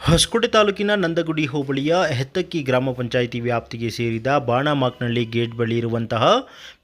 ಹೊಸಕೋಟೆ ತಾಲೂಕಿನ ನಂದಗುಡಿ ಹೋಬಳಿಯ ಹೆತ್ತಕ್ಕಿ ಗ್ರಾಮ ಪಂಚಾಯಿತಿ ವ್ಯಾಪ್ತಿಗೆ ಸೇರಿದ ಬಾಣಮಾಕ್ನಳ್ಳಿ ಗೇಟ್ ಬಳಿ ಇರುವಂತಹ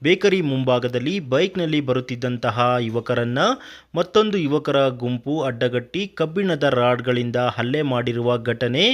ಬೇಕರಿ ಮುಂಭಾಗದಲ್ಲಿ ಬೈಕ್ನಲ್ಲಿ ಬರುತ್ತಿದ್ದಂತಹ ಯುವಕರನ್ನು ಮತ್ತೊಂದು ಯುವಕರ ಗುಂಪು ಅಡ್ಡಗಟ್ಟಿ ಕಬ್ಬಿಣದ ರಾಡ್ಗಳಿಂದ ಹಲ್ಲೆ ಮಾಡಿರುವ ಘಟನೆ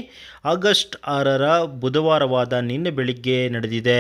ಆಗಸ್ಟ್ ಆರರ ಬುಧವಾರವಾದ ನಿನ್ನೆ ಬೆಳಿಗ್ಗೆ ನಡೆದಿದೆ.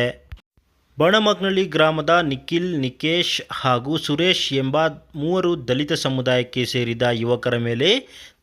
ಬಣಮಕ್ನಳ್ಳಿ ಗ್ರಾಮದ ನಿಖಿಲ್, ನಿಕೇಶ್ ಹಾಗೂ ಸುರೇಶ್ ಎಂಬ ಮೂವರು ದಲಿತ ಸಮುದಾಯಕ್ಕೆ ಸೇರಿದ ಯುವಕರ ಮೇಲೆ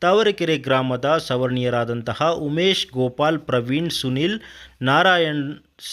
ತಾವರೆಕೆರೆ ಗ್ರಾಮದ ಸವರ್ಣೀಯರಾದಂತಹ ಉಮೇಶ್, ಗೋಪಾಲ್, ಪ್ರವೀಣ್, ಸುನಿಲ್, ನಾರಾಯಣ್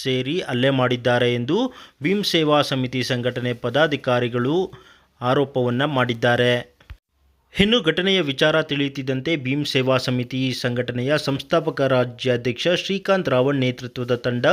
ಸೇರಿ ಹಲ್ಲೆ ಮಾಡಿದ್ದಾರೆ ಎಂದು ಭೀಮ್ ಸೇವಾ ಸಮಿತಿ ಸಂಘಟನೆ ಪದಾಧಿಕಾರಿಗಳು ಆರೋಪವನ್ನು ಮಾಡಿದ್ದಾರೆ. ಇನ್ನು ಘಟನೆಯ ವಿಚಾರ ತಿಳಿಯುತ್ತಿದ್ದಂತೆ ಭೀಮ್ ಸೇವಾ ಸಮಿತಿ ಸಂಘಟನೆಯ ಸಂಸ್ಥಾಪಕ ರಾಜ್ಯಾಧ್ಯಕ್ಷ ಶ್ರೀಕಾಂತ್ ರಾವಣ್ ನೇತೃತ್ವದ ತಂಡ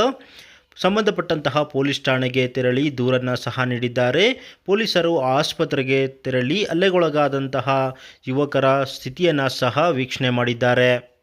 ಸಂಬಂಧಪಟ್ಟಂತಹ ಪೊಲೀಸ್ ಠಾಣೆಗೆ ತೆರಳಿ ದೂರನ್ನು ಸಹ ನೀಡಿದ್ದಾರೆ. ಪೊಲೀಸರು ಆಸ್ಪತ್ರೆಗೆ ತೆರಳಿ ಹಲ್ಲೆಗೊಳಗಾದಂತಹ ಯುವಕರ ಸ್ಥಿತಿಯನ್ನು ಸಹ ವೀಕ್ಷಣೆ ಮಾಡಿದ್ದಾರೆ.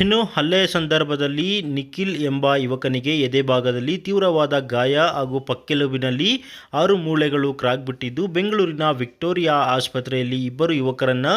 ಇನ್ನು ಹಲ್ಲೆ ಸಂದರ್ಭದಲ್ಲಿ ನಿಖಿಲ್ ಎಂಬ ಯುವಕನಿಗೆ ಎದೆಭಾಗದಲ್ಲಿ ತೀವ್ರವಾದ ಗಾಯ ಹಾಗೂ ಪಕ್ಕೆಲುಬಿನಲ್ಲಿ ಆರು ಮೂಳೆಗಳು ಕ್ರಾಕ್ ಬಿಟ್ಟಿದ್ದು, ಬೆಂಗಳೂರಿನ ವಿಕ್ಟೋರಿಯಾ ಆಸ್ಪತ್ರೆಯಲ್ಲಿ ಇಬ್ಬರು ಯುವಕರನ್ನು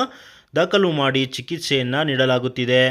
ದಾಖಲು ಮಾಡಿ ಚಿಕಿತ್ಸೆಯನ್ನು ನೀಡಲಾಗುತ್ತಿದೆ.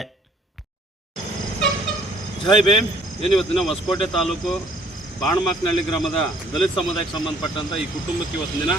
ಏನು ಇವತ್ತಿನ ಹೊಸಕೋಟೆ ತಾಲೂಕು ಬಾಣಮಾಕ್ನಹಳ್ಳಿ ಗ್ರಾಮದ ದಲಿತ ಸಮುದಾಯಕ್ಕೆ ಸಂಬಂಧಪಟ್ಟಂಥ ಈ ಕುಟುಂಬಕ್ಕೆ ಇವತ್ತಿನ ದಿನ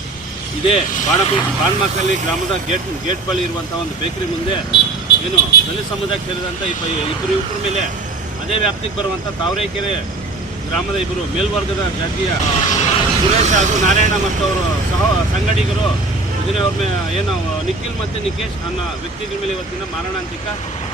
ಇದೇ ಬಾಣ ಬಾಣಮಾಕ್ನಹಳ್ಳಿ ಗ್ರಾಮದ ಗೇಟ್ ಗೇಟ್ ಬಳಿ ಇರುವಂಥ ಒಂದು ಬೇಕರಿ ಮುಂದೆ ಏನು ದಲಿತ ಸಮುದಾಯಕ್ಕೆ ಸೇರಿದಂಥ ಇಬ್ಬ ಇಬ್ಬರು ಯುವಕರ ಮೇಲೆ ಅದೇ ವ್ಯಾಪ್ತಿಗೆ ಬರುವಂಥ ತಾವರೆಕೆರೆ ಗ್ರಾಮದ ಇಬ್ಬರು ಮೇಲ್ವರ್ಗದ ಜಾತಿಯ ಸುರೇಶ್ ಹಾಗೂ ನಾರಾಯಣ ಮತ್ತು ಅವರು ಸಹ ಸಂಗಡಿಗರು. ಅವ್ರ ಮೇ, ಏನು ನಿಖಿಲ್ ಮತ್ತು ನಿಕೇಶ್ ಅನ್ನೋ ವ್ಯಕ್ತಿಗಳ ಮೇಲೆ ಇವತ್ತಿನ ಮಾರಣಾಂತಿಕ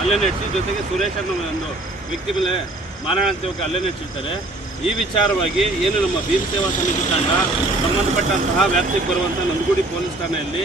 ಅಲ್ಲೇ ನಡೆಸಿ, ಜೊತೆಗೆ ಸುರೇಶ್ ಅನ್ನೋ ಒಂದು ವ್ಯಕ್ತಿ ಮೇಲೆ ಮಾರಣಾಂತಿಕ ಅಲ್ಲೇ ನೆಚ್ಚಿರ್ತಾರೆ ಈ ವಿಚಾರವಾಗಿ ಏನು ನಮ್ಮ ಭೀಮ್ ಸೇವಾ ಸಮಿತಿ ತಂಡ ಸಂಬಂಧಪಟ್ಟಂತಹ ವ್ಯಾಪ್ತಿಗೆ ಬರುವಂಥ ನಂದಗುಡಿ ಪೊಲೀಸ್ ಠಾಣೆಯಲ್ಲಿ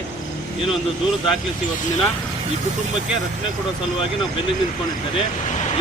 ಏನೋ ಒಂದು ದೂರು ದಾಖಲಿಸಿ ಇವತ್ತಿನ ದಿನ ಈ ಕುಟುಂಬಕ್ಕೆ ರಕ್ಷಣೆ ಕೊಡೋ ಸಲುವಾಗಿ ನಾವು ಬೆನ್ನಿಗೆ ನಿಂತ್ಕೊಂಡಿದ್ದೇವೆ.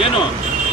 ಏನು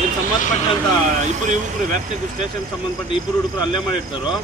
ಇದು ಸಂಬಂಧಪಟ್ಟಂಥ ಇಬ್ಬರು ಯುವಕರು ವ್ಯಾಪ್ತಿಗೆ ಸ್ಟೇಷನ್ ಸಂಬಂಧಪಟ್ಟ ಇಬ್ಬರು ಹುಡುಗರು ಅಲ್ಲೇ ಮಾಡಿರ್ತಾರೋ,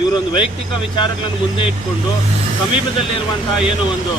ಇವರೊಂದು ವೈಯಕ್ತಿಕ ವಿಚಾರಗಳನ್ನು ಮುಂದೆ ಇಟ್ಕೊಂಡು ಸಮೀಪದಲ್ಲಿರುವಂತಹ ಏನೋ ಒಂದು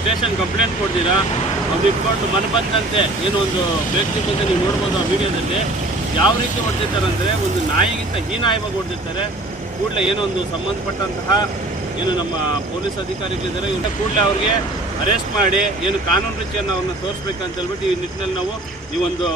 ಸ್ಟೇಷನ್ ಕಂಪ್ಲೇಂಟ್ ಕೊಡ್ತೀರಾ? ಅವ್ರು ಇಟ್ಕೊಂಡು ಮನಬಂದಂತೆ ಏನೋ ಒಂದು ವ್ಯಕ್ತಿ ಮುಂದೆ ನೀವು ನೋಡ್ಬೋದು ಆ ವಿಡಿಯೋದಲ್ಲಿ. ಯಾವ ರೀತಿ ಹೊಡೆದಿರ್ತಾರೆ ಅಂದರೆ ಒಂದು ನಾಯಿಗಿಂತ ಹೀನಾಯವಾಗಿ ಹೊಡೆದಿರ್ತಾರೆ. ಕೂಡಲೇ ಏನೋ ಒಂದು ಸಂಬಂಧಪಟ್ಟಂತಹ ಏನು ನಮ್ಮ ಪೊಲೀಸ್ ಅಧಿಕಾರಿಗಳಿದ್ದಾರೆ ಇವ್ರ ಕೂಡಲೇ ಅವ್ರಿಗೆ ಅರೆಸ್ಟ್ ಮಾಡಿ ಏನು ಕಾನೂನು ರೀತಿಯನ್ನು ಅವ್ರನ್ನ ತೋರಿಸ್ಬೇಕಂತ ಹೇಳ್ಬಿಟ್ಟು ಈ ನಿಟ್ಟಿನಲ್ಲಿ ನಾವು ಈ ಒಂದು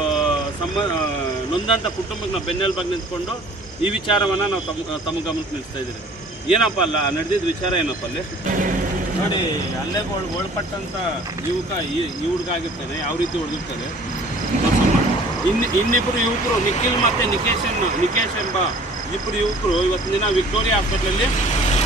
ಸಂಬ ನೊಂದಂಥ ಕುಟುಂಬಕ್ಕೆ ನಾವು ಬೆನ್ನೆಲುಬಾಗಿ ನಿಂತ್ಕೊಂಡು ಈ ವಿಚಾರವನ್ನು ನಾವು ತಮ್ಮ ತಮ್ಮ ಗಮನಕ್ಕೆ ನಿಲ್ಲಿಸ್ತಾ ಇದ್ದೀರಿ. ಏನಪ್ಪ ಅಲ್ಲ ನಡೆದಿದ್ದ ವಿಚಾರ ಏನಪ್ಪ ಅಲ್ಲಿ? ನೋಡಿ, ಅಲ್ಲೇ ಒಳ ಒಳಪಟ್ಟಂಥ ಯುವಕ ಈ ಈ ಹುಡುಗ ಆಗಿರ್ತಾನೆ, ಯಾವ ರೀತಿ ಹೊಡೆದಿರ್ತಾರೆ ಇನ್ನು ಇನ್ನಿಬ್ಬರು ಯುವಕರು, ನಿಖಿಲ್ ಮತ್ತು ನಿಕೇಶ್ ಅನ್ನು, ನಿಕೇಶ್ ಎಂಬ ಇಬ್ಬರು ಯುವಕರು ಇವತ್ತಿನ ದಿನ ವಿಕ್ಟೋರಿಯಾ ಹಾಸ್ಪಿಟ್ಲಲ್ಲಿ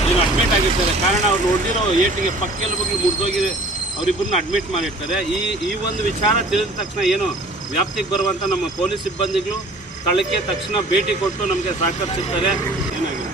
ಇನ್ನು ಅಡ್ಮಿಟ್ ಆಗಿರ್ತಾರೆ. ಕಾರಣ ಅವ್ರು ನೋಡಿರೋ ಏಟಿಗೆ ಪಕ್ಕೆಲುಬುಗಳು ಮುರಿದೋಗಿ ಅವರಿಬ್ಬರನ್ನ ಅಡ್ಮಿಟ್ ಮಾಡಿರ್ತಾರೆ. ಈ ಈ ಒಂದು ವಿಚಾರ ತಿಳಿದ ತಕ್ಷಣ ಏನು ವ್ಯಾಪ್ತಿಗೆ ಬರುವಂಥ ನಮ್ಮ ಪೊಲೀಸ್ ಸಿಬ್ಬಂದಿಗಳು ಸ್ಥಳಕ್ಕೆ ತಕ್ಷಣ ಭೇಟಿ ಕೊಟ್ಟು ನಮಗೆ ಸಹಕರಿಸುತ್ತಾರೆ. ಏನಾಗಿದೆ?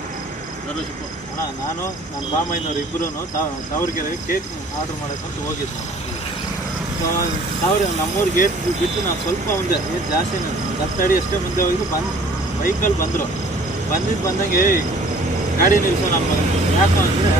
ನಾನು ನನ್ನ ಬಾಮಯ್ಯನವ್ರು ಇಬ್ಬರೂ ಸಾವಿರಗೆರೆಗೆ ಕೇಕ್ ಆರ್ಡ್ರ್ ಮಾಡೋಕ್ಕಂತ ಹೋಗಿದ್ದೆ. ತಾವ್ರೆ ನಮ್ಮೂರು ಗೇಟ್ ಬಿಟ್ಟು ನಾವು ಸ್ವಲ್ಪ ಮುಂದೆ ಏನು ಜಾಸ್ತಿ ಹತ್ತು ಅಡಿ ಅಷ್ಟೇ ಮುಂದೆ ಹೋಗಿದ್ದು, ಬಂದು, ಬೈಕಲ್ಲಿ ಬಂದರು. ಬಂದಿದ್ದು ಬಂದಂಗೆ ಗಾಡಿ ನಿಲ್ಲಿಸೋ ನಮ್ಮ ಯಾಕೆ ಅಂದರೆ,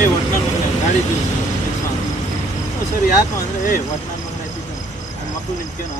ಏ, ಒಟ್ನಲ್ಲಿ ಮುಂದೆ ಗಾಡಿ ನಿಲ್ಲಿಸೋ ಅಂತ. ಸರಿ, ಯಾಕೆ ಅಂದರೆ, ಏ ಒಟ್ಟು ನನ್ನ ಮಗನ ಐತಿದ್ದ ನನ್ನ ಮಕ್ಕಳು ನಿಂತ್ಕೇನು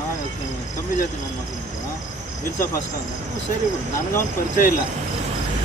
ಕಮ್ಮಿ ಜಾತಿ ನನ್ನ ಮಕ್ಕಳು ನಿಲ್ಸೋ ಫಸ್ಟ್ ಹ್ಞೂ ಸರಿ ಬಿಡು, ನನಗವನು ಪರಿಚಯ ಇಲ್ಲ.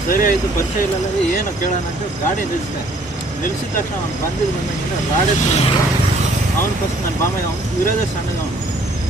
ಸರಿ ಆಯಿತು, ಪರಿಚಯ ಇಲ್ಲ ಏನು ಕೇಳೋಣ ಅಂತ ಗಾಡಿ ನಿಲ್ಲಿಸ್ದೆ ನಿಲ್ಲಿಸಿದ ತಕ್ಷಣ ಅವ್ನು ಬಂದಿದ್ದು ಬಂದಂಗೆ ಗಾಡಿ ಅವ್ನು ಫಸ್ಟ್ ನನ್ನ ಬಾಮ ಅವ್ನು ಇರೋದೇ ಸಣ್ಣದ ಅವನು.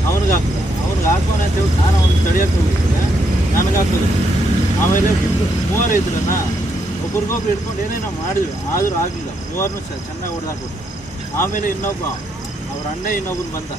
ಅವ್ನಿಗೆ ಹಾಕ್ದ. ಅವ್ನಿಗೆ ಹಾಕೋಣ ಅಂತ ಹೇಳಿ ನಾನು ಅವ್ನು ತಡಿಯೋಕೆ ಹೋಗಿದ್ದೆ ನನಗೆ ಹಾಕೋದು. ಆಮೇಲೆ ಮೂವರು ಇದ್ರನ್ನ ಒಬ್ರಿಗೊಬ್ರು ಹಿಡ್ಕೊಂಡು ಏನೇನೋ ಮಾಡಿದ್ವಿ ಆದರೂ ಆಗಲಿಲ್ಲ. ಮೂವರನ್ನು ಚೆನ್ನಾಗಿ ಹೊಡೆದಾಕೊಟ್ಟು ಆಮೇಲೆ ಇನ್ನೊಬ್ಬ, ಅವ್ರ ಅಣ್ಣ ಇನ್ನೊಬ್ಬನು ಬಂದ.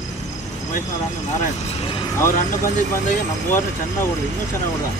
ಮೈಸೂರು ಅಣ್ಣ ನಾರಾಯಣ. ಅವ್ರ ಅಣ್ಣ ಬಂದಿದ್ದು ಬಂದಾಗ ನಮ್ಮ ಮೂವರನ್ನ ಚೆನ್ನಾಗಿ ಹೊಡೆದು, ಇನ್ನೂ ಚೆನ್ನಾಗಿ ಹೊಡೆದ.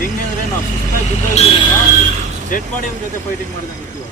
ಹೆಂಗೆ ಅಂದರೆ ನಾವು ಸುಸ್ತಾಗಿ ಬಿದ್ದೋಗಿದ್ರು ಸೆಟ್ ಮಾಡಿ ಅವ್ರ ಜೊತೆ ಫೈಟಿಂಗ್ ಮಾಡ್ದಂಗೆ ಇರ್ತೀವಿ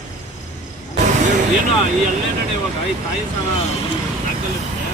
ಏನು ಈ ಹಳ್ಳೆ ನಡೆಯುವಾಗ ಈ ತಾಯಿ ಸಹ ಒಂದು ದಾಖಲಿರುತ್ತೆ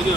ಇದು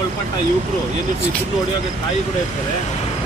ಒಳಪಟ್ಟ ಯುವಕರು ಏನು ಇಬ್ಬರು ಹೊಡೆಯೋಕೆ ತಾಯಿ ಕೂಡ ಇರ್ತಾರೆ.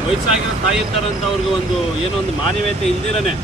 ವಯಸ್ಸಾಗಿರೋ ತಾಯಿ ಇರ್ತಾರಂತ ಅವ್ರಿಗೆ ಒಂದು ಏನೋ ಒಂದು ಮಾನವೀಯತೆ ಇಲ್ದಿರನೆ.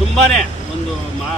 ತುಂಬಾ ಒಂದು ಮಾ,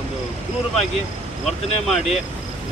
ಒಂದು ಕ್ರೂರವಾಗಿ ವರ್ತನೆ ಮಾಡಿ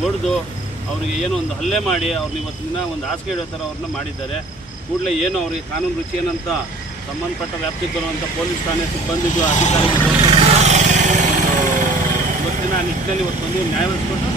ಹೊಡೆದು ಅವ್ರಿಗೆ ಏನೋ ಒಂದು ಹಲ್ಲೆ ಮಾಡಿ ಅವ್ರನ್ನ ಇವತ್ತಿನ ಒಂದು ಹಾಸಿಗೆ ಇಡೋ ಥರ ಅವ್ರನ್ನ ಮಾಡಿದ್ದಾರೆ. ಕೂಡಲೇ ಏನು ಅವ್ರಿಗೆ ಕಾನೂನು ರುಚಿ ಏನಂತ ಸಂಬಂಧಪಟ್ಟ ವ್ಯಾಪ್ತಿಗೆ ಬರುವಂಥ ಪೊಲೀಸ್ ಠಾಣೆ ಸಿಬ್ಬಂದಿಗೂ ಅಧಿಕಾರಿಗಳು ಒಂದು ಆ ನಿಟ್ಟಿನಲ್ಲಿ ಇವತ್ತು ಬಂದು ನ್ಯಾಯ ಒದಗಿಸ್ಕೊಂಡು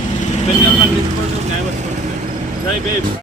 ಬೆನ್ನೆಲ್ಲ ನಿಂತ್ಕೊಂಡು ನ್ಯಾಯ ಒದಗಿಸ್ಕೊಂಡಿದ್ದಾರೆ ಜೈ ಬೇಬ್